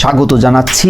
স্বাগত জানাচ্ছি।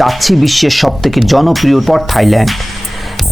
যাচ্ছি বিশ্বের সব থেকে জনপ্রিয় পর থাইল্যান্ড।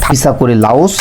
ভিসা করে লাওস।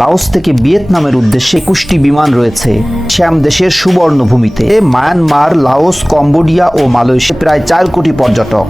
লাওস থেকে ভিয়েতনামের উদ্দেশ্যে একুশটি বিমান রয়েছে। শ্যাম দেশের সুবর্ণভূমিতে। মায়ানমার লাওস কম্বোডিয়া ও মালয়েশিয়া প্রায় চার কোটি পর্যটক।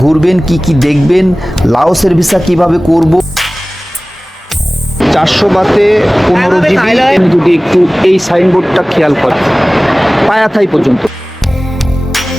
ঘুরবেন কি কি দেখবেন লাওসের ভিসা কীভাবে করব? চারশো বাতে পনেরো জিবি। যদি একটু এই সাইনবোর্ডটা খেয়াল করেন পায়াথাই পর্যন্ত।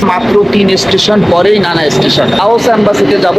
মাত্র তিন স্টেশন পরেই নানা স্টেশন। হাউস অ্যাম্বাসিতে যাব।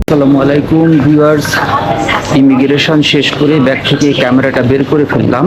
আসসালামু আলাইকুম, ভিউয়ার্স। ইমিগ্রেশন শেষ করে ব্যাগ থেকে ক্যামেরাটা বের করে ফেললাম।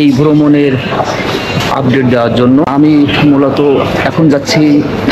এই ভ্রমণের আপডেট দেওয়ার জন্য। আমি মূলত এখন যাচ্ছি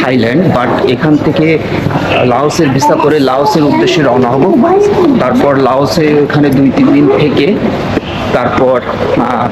থাইল্যান্ড বাট এখান থেকে লাওসের ভিসা করে লাওসের উদ্দেশ্যে রওনা হব। তারপর লাওসে ওখানে দুই, তিন দিন থেকে তারপর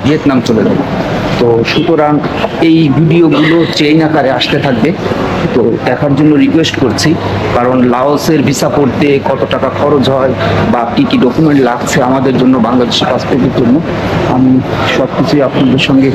ভিয়েতনাম চলে যাব। তো সুতরাং এই ভিডিওগুলো চেইন আকারে আসতে থাকবে। তো দেখার জন্য রিকোয়েস্ট করছি, কারণ লাওসের ভিসা করতে কত টাকা খরচ হয় বা কী কী ডকুমেন্ট লাগছে আমাদের জন্য বাংলাদেশের পাসপোর্টের জন্য, আমি সব কিছুই আপনাদের সঙ্গে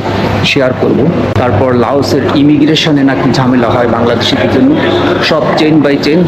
শেয়ার করব। তারপর লাওসের ইমিগ্রেশনে নাকি ঝামেলা হয় বাংলাদেশিদের জন্য, সব চেন বাই চেন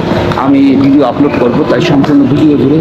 আমি ভিডিও আপলোড করব, তাই সম্পূর্ণ ভিডিও জুড়ে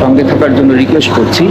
সঙ্গে থাকার জন্য রিকোয়েস্ট করছি।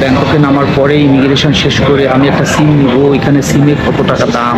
ব্যাংককে নামার পরে ইমিগ্রেশন শেষ করে আমি একটা সিম নিব এখানে সিমের কত টাকা দাম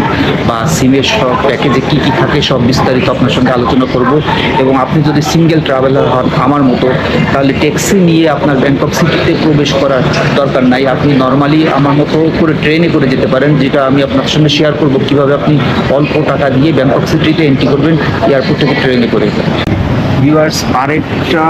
বা সিমের সব প্যাকেজে কি কি থাকে সব বিস্তারিত আপনার সঙ্গে আলোচনা করব। এবং আপনি যদি সিঙ্গেল ট্রাভেলার হন আমার মতো, তাহলে ট্যাক্সি নিয়ে আপনার ব্যাংকক সিটিতে প্রবেশ করার দরকার নাই। আপনি নর্মালি আমার মতো করে ট্রেনে করে যেতে পারেন, যেটা আমি আপনার সঙ্গে শেয়ার করব। কীভাবে আপনি অল্প টাকা দিয়ে ব্যাংকক সিটিতে এন্ট্রি করবেন এয়ারপোর্ট থেকে ট্রেনে করে। ভিউয়ার্স আরেকটা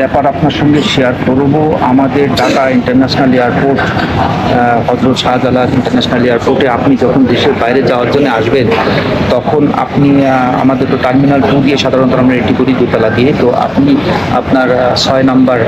ব্যাপার আপনার সঙ্গে শেয়ার করব। আমাদের ঢাকা ইন্টারন্যাশনাল এয়ারপোর্ট হজরত শাহজালাল ইন্টারন্যাশনাল এয়ারপোর্টে আপনি যখন দেশের বাইরে যাওয়ার জন্য আসবেন, তখন আপনি আমাদের তো টার্মিনাল টু দিয়ে সাধারণত আমরা এন্ট্রি করি দোতলা দিয়ে। তো আপনি আপনার ছয় নাম্বার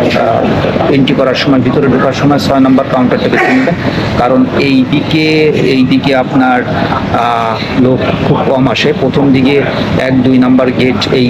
এন্ট্রি করার সময়, ভিতরে ঢোকার সময় ছয় নাম্বার কাউন্টার থেকে নেবেন। কারণ এই দিকে এই দিকে আপনার লোক খুব কম আসে। প্রথম দিকে এক, দুই নাম্বার গেট এই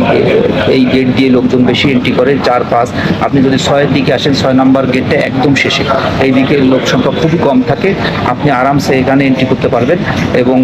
এই গেট দিয়ে লোকজন বেশি এন্ট্রি করে, চার পাঁচ। আপনি যদি ছয়ের দিকে আসেন, ছয় নাম্বার গেটটা একদম শেষে। এই দিকে লোক সংখ্যা খুবই কম থাকে। আপনি আরামসে এখানে এন্ট্রি করতে পারবেন এবং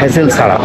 হ্যাসেল ছাড়া।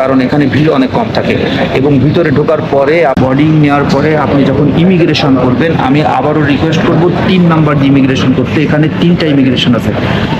কারণ এখানে ভিড় অনেক কম থাকে। এবং ভিতরে ঢোকার পরে বডিং নেওয়ার পরে আপনি যখন ইমিগ্রেশন করবেন, আমি আবারও রিকোয়েস্ট করব, তিন নাম্বার দিয়ে ইমিগ্রেশন করতে, এখানে তিনটা ইমিগ্রেশন আছে।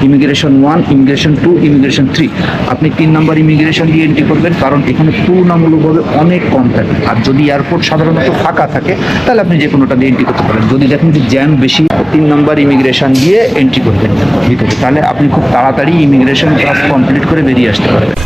Immigration one immigration two immigration three আপনি তিন নাম্বার ইমিগ্রেশন দিয়ে এন্ট্রি করবেন, কারণ এখানে তুলনামূলকভাবে অনেক কম থাকে। আর যদি এয়ারপোর্ট সাধারণত ফাঁকা থাকে, তাহলে আপনি যে কোনোটা দিয়ে এন্ট্রি করতে পারেন। যদি দেখেন যে জ্যাম বেশি, তিন নম্বর ইমিগ্রেশন দিয়ে এন্ট্রি করবেন ভিতরে, তাহলে আপনি খুব তাড়াতাড়ি ইমিগ্রেশন কাজ কমপ্লিট করে বেরিয়ে আসতে পারবেন।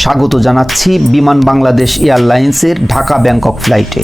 স্বাগত জানাচ্ছি বিমান বাংলাদেশ এয়ারলাইন্সের ঢাকা ব্যাংকক ফ্লাইটে।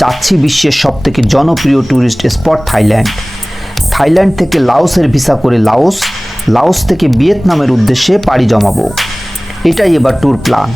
যাচ্ছি বিশ্বের সবথেকে জনপ্রিয় ট্যুরিস্ট স্পট থাইল্যান্ড। থাইল্যান্ড থেকে লাওসের ভিসা করে লাওস লাওস থেকে ভিয়েতনামের উদ্দেশ্যে পাড়ি জমাবো। এটাই এবার ট্যুর প্ল্যান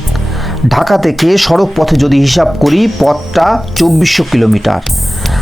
ঢাকা থেকে সড়ক পথে যদি হিসাব করি, পথটা চব্বিশশো কিলোমিটার।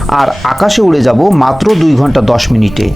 আর আকাশে উড়ে যাব মাত্র দুই ঘণ্টা দশ মিনিটে।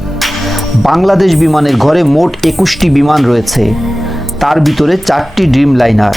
বাংলাদেশ বিমানের ঘরে মোট একুশটি বিমান রয়েছে। তার ভিতরে চারটি ড্রিম লাইনার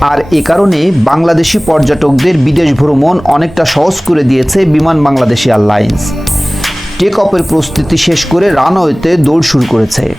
আর এ কারণে বাংলাদেশি পর্যটকদের বিদেশ ভ্রমণ অনেকটা সহজ করে দিয়েছে বিমান বাংলাদেশ এয়ারলাইন্স। টেক অফের প্রস্তুতি শেষ করে রানওয়েতে দৌড় শুরু করেছে।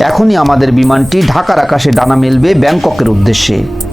এখনই আমাদের বিমানটি ঢাকার আকাশে ডানা মেলবে ব্যাংককের উদ্দেশ্যে।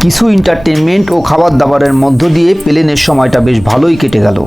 কিছু এন্টারটেনমেন্ট ও খাবার দাবারের মধ্য দিয়ে প্লেনের সময়টা বেশ ভালোই কেটে গেল।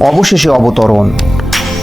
অবশেষে অবতরণ।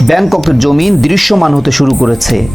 ব্যাংককের জমিন দৃশ্যমান হতে শুরু করেছে।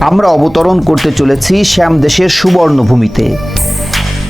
আমরা অবতরণ করতে চলেছি শ্যাম দেশের সুবর্ণ ভূমিতে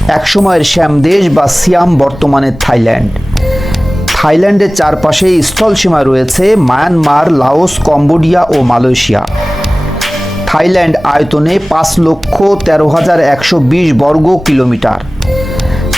একসময়ের শ্যাম দেশ বা সিয়াম বর্তমানে থাইল্যান্ড। থাইল্যান্ডের চারপাশে স্থলসীমায় রয়েছে মায়ানমার, লাওস, কম্বোডিয়া ও মালয়েশিয়া। থাইল্যান্ড আয়তনে পাঁচ লক্ষ তেরো হাজার একশো বিশ বর্গ কিলোমিটার।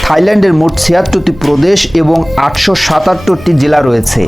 থাইল্যান্ডের মোট ছিয়াত্তরটি প্রদেশ এবং আটশো সাতাত্তরটি জেলা রয়েছে।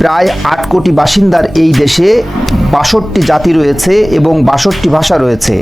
প্রায় আট কোটি বাসিন্দার এই দেশে বাষট্টি জাতি রয়েছে এবং বাষট্টি ভাষা রয়েছে।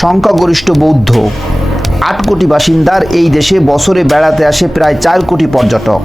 সংখ্যাগরিষ্ঠ বৌদ্ধ। আট কোটি বাসিন্দার এই দেশে বছরে বেড়াতে আসে প্রায় চার কোটি পর্যটক।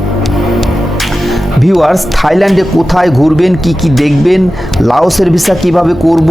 ভিউয়ার্স থাইল্যান্ডে কোথায় ঘুরবেন, কি কি দেখবেন লাওসের ভিসা কীভাবে করব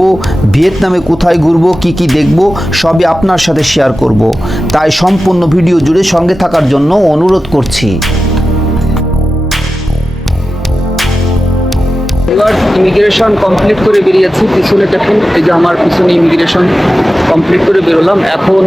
ভিয়েতনামে কোথায় ঘুরব, কি কি দেখব, সবই আপনার সাথে শেয়ার করব। তাই সম্পূর্ণ ভিডিও জুড়ে সঙ্গে থাকার জন্য অনুরোধ করছি। এবার ইমিগ্রেশন কমপ্লিট করে বেরিয়েছি, পিছনে দেখুন, এই যে আমার পিছনে ইমিগ্রেশন কমপ্লিট করে বেরোলাম। এখন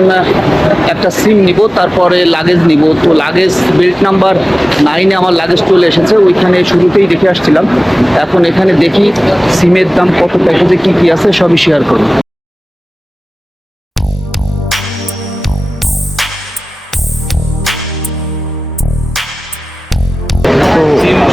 একটা সিম নিব, তারপরে লাগেজ নিব। তো লাগেজ বেল্ট নাম্বার নাইনে আমার লাগেজ চলে এসেছে, ওইখানে শুরুতেই দেখে আসছিলাম। এখন এখানে দেখি সিমের দাম কত প্যাকেজে কী কী আছে, সবই শেয়ার করব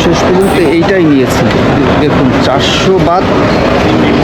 শেষ পর্যন্ত এইটাই নিয়েছে। দেখুন চারশো বাদ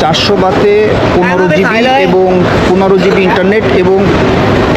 চারশো বাতে পনেরো জিবি এবং পনেরো জিবি ইন্টারনেট এবং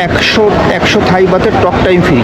একশো একশো থাই বাতের টক টাইম ফ্রি।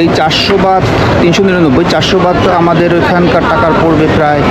এই চারশো বাদ তিনশো নিরানব্বই চারশো বাদ আমাদের এখানকার টাকার পড়বে প্রায়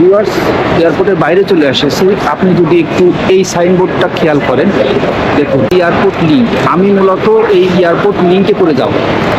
ভিউয়ার্স এয়ারপোর্টের বাইরে চলে এসেছি। আপনি যদি একটু এই সাইনবোর্ডটা খেয়াল করেন, দেখুন এয়ারপোর্ট লিঙ্ক আমি মূলত এই এয়ারপোর্ট লিঙ্কে করে যাব।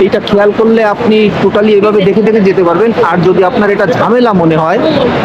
এইটা খেয়াল করলে আপনি টোটালি এভাবে দেখে দেখে যেতে পারবেন। আর যদি আপনার এটা ঝামেলা মনে হয়,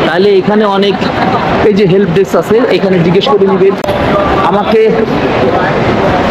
তাহলে এখানে অনেক এই যে হেল্প ডেস্ক আছে, এখানে জিজ্ঞেস করে নেবেন। আমাকে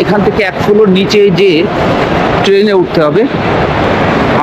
এখান থেকে এক ফ্লোর নিচে যে ট্রেনে উঠতে হবে।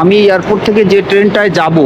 আমি এয়ারপোর্ট থেকে যে ট্রেনটায় যাব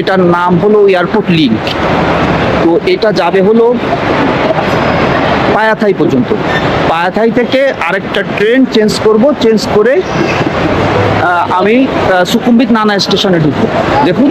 এটার নাম হলো এয়ারপোর্ট লিঙ্ক। তো এটা যাবে হলো পায়াথাই পর্যন্ত। পায়াথাই থেকে আরেকটা ট্রেন চেঞ্জ করব, চেঞ্জ করে আমি সুকুম্বিত নানা স্টেশনে ঢুকবো। দেখুন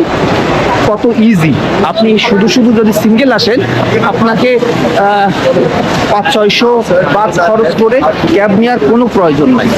কত ইজি আপনি শুধু শুধু যদি সিঙ্গেল আসেন, আপনাকে পাঁচ ছয়শো পাঁচ খরচ করে ক্যাব নেওয়ার কোনো প্রয়োজন নাই।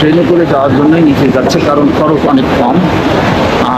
ট্রেনে করে যাওয়ার জন্যই নিচে যাচ্ছে, কারণ খরচ অনেক কম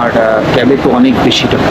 আর ক্যাবে তো অনেক বেশি টাকা।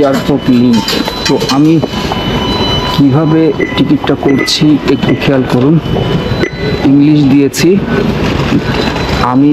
Airport link. তো আমি কীভাবে টিকিটটা করছি একটু খেয়াল করুন। ইংলিশ দিয়েছি। আমি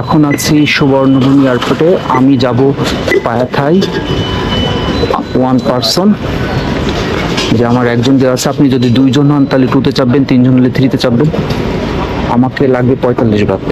এখন আছি সুবর্ণভূমি এয়ারপোর্টে। আমি যাব পায়াথাই ওয়ান পার্সন যে আমার একজন দেওয়া আছে, আপনি যদি দুইজন হন, তাহলে টুতে চাপবেন, তিনজন হলে থ্রিতে চাপবেন। আমাকে লাগবে পঁয়তাল্লিশ বাদ।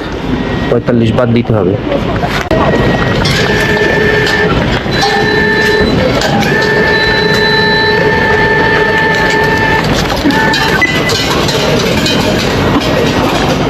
পঁয়তাল্লিশ বাদ দিতে হবে।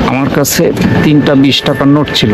আমার কাছে তিনটা বিশ টাকার নোট ছিল।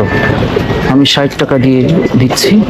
আমি ষাট টাকা দিয়ে দিচ্ছি।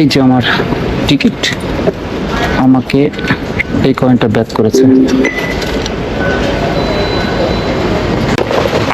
এই যে আমার টিকিট। আমাকে এই কয়েনটা ব্যাক করেছে।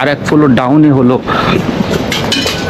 আর এক ফ্লোর ডাউনে হলো।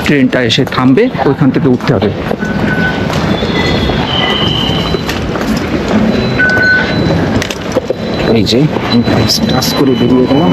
ট্রেনটা এসে থামবে, ওইখান থেকে উঠতে হবে। এই যে কাজ করে বেরিয়ে গেলাম।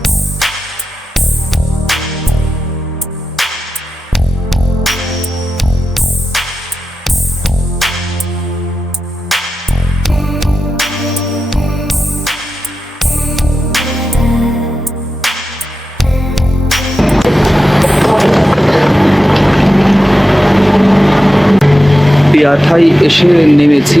পিয়াথাই এসে নেমেছি।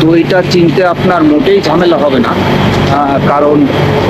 তো এটা চিনতে আপনার মোটেই ঝামেলা হবে না। কারণ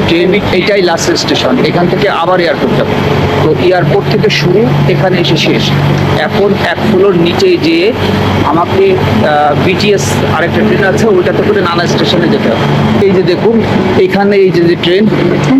ট্রেন এটাই লাস্ট স্টেশন এখান থেকে আবার এয়ারপোর্ট যাবে। তো এয়ারপোর্ট থেকে শুরু, এখানে এসে শেষ। এখন এক ফ্লোর নিচে যেয়ে আমাকে বিটিএস আরেকটা ট্রেন আছে, ওইটাতে করে নানা স্টেশনে যেতে হবে। এই যে দেখুন, এখানে এই যে ট্রেন,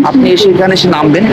আপনি এসে এখানে এসে নামবেন।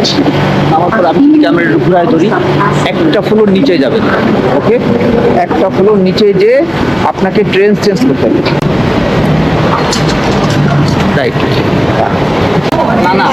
নামার পর আপনি ক্যামেরা ঘুরায় ধরি, একটা ফ্লোর নিচে যাবেন। ওকে একটা ফ্লোর নিচে যে আপনাকে ট্রেন চেঞ্জ করতে হবে। রাইট না না।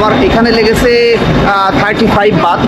আমার এখানে লেগেছে থার্টি ফাইভ বাদ,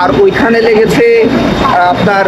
আর ওইখানে লেগেছে আপনার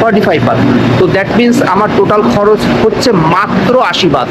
ফর্টি ফাইভ বাদ। তো দ্যাট মিন্স আমার টোটাল খরচ হচ্ছে মাত্র আশি বাদ।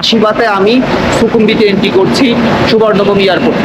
আশি বাতে আমি সুকুম্বিতে এন্ট্রি করছি, সুবর্ণভূমি এয়ারপোর্ট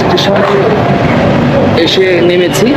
স্টেশনে এসে নেমেছি।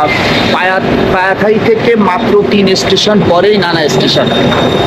আর পায়া পায়াথাই থেকে মাত্র তিন স্টেশন পরেই নানা স্টেশন।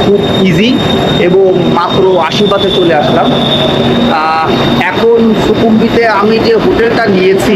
খুব ইজি এবং মাত্র আশীর্বাদে চলে আসলাম। এখন সুকুম্বিতে আমি যে হোটেলটা নিয়েছি,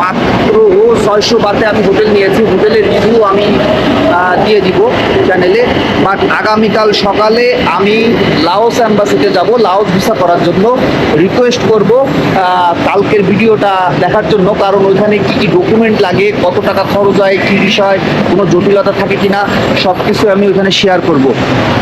মাত্র ছয়শো বাতে আমি হোটেল নিয়েছি। হোটেলের রিভিউ আমি দিয়ে দিব চ্যানেলে বাট আগামীকাল সকালে আমি লাওস অ্যাম্বাসিতে যাব। লাওস ভিসা করার জন্য রিকোয়েস্ট করব কালকের ভিডিওটা দেখার জন্য। কারণ ওইখানে কি কি ডকুমেন্ট লাগে, কত টাকা খরচ হয়, কী বিষয়, কোনো জটিলতা থাকে কি না সব কিছু আমি ওইখানে শেয়ার করব।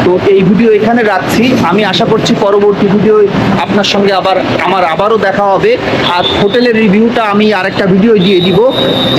তো এই ভিডিও এখানে রাখছি। আমি আশা করছি পরবর্তী ভিডিও আপনার সঙ্গে আবার, আমার আবারও দেখা হবে। আর হোটেলের রিভিউটা আমি আরেকটা ভিডিও দিয়ে দিব।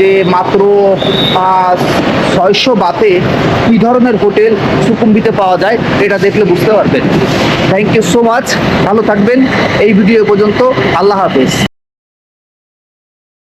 যে মাত্র ছয়শো বাতে কী ধরনের হোটেল সুকুম্বিতে পাওয়া যায় এটা দেখলে বুঝতে পারবেন। থ্যাংক ইউ সো মাচ ভালো থাকবেন। এই ভিডিও পর্যন্ত আল্লাহ হাফেজ।